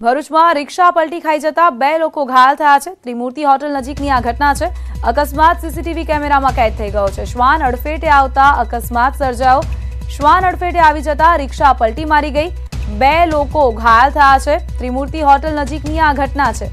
ભરૂચમાં રિક્ષા પલટી ખાઈ જતા બે લોકો ઘાયલ થયા છે ત્રિમૂર્તિ હોટલ નજીકની આ ઘટના છે અકસ્માત સીસીટીવી કેમેરામાં કેદ થઈ ગયો છે શ્વાન અડફેટે આવતા અકસ્માત સર્જાયો શ્વાન અડફેટે આવી જતા રિક્ષા પલટી મારી ગઈ બે લોકો ઘાયલ થયા છે ત્રિમૂર્તિ હોટલ નજીકની આ ઘટના છે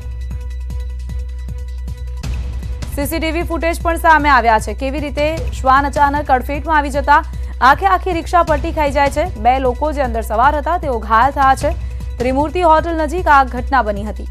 સીસીટીવી ફૂટેજ પણ સામે આવ્યા છે કેવી રીતે શ્વાન અચાનક અડફેટમાં આવી જતા આખે આખી રિક્ષા પલટી ખાઈ જાય છે બે લોકો જે અંદર સવાર હતા તેઓ ઘાયલ થયા છે ત્રિમૂર્તિ હોટલ નજીક આ ઘટના બની હતી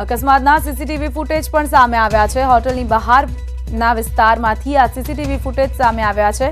અકસ્માતના સીસીટીવી ફૂટેજ પણ સામે આવ્યા છે હોટલની બહારના વિસ્તારમાંથી આ સીસીટીવી ફૂટેજ સામે આવ્યા છે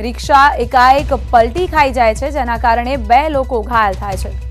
રિક્ષા એકાએક પલટી ખાઈ જાય છે જેના કારણે બે લોકો ઘાયલ થાય છે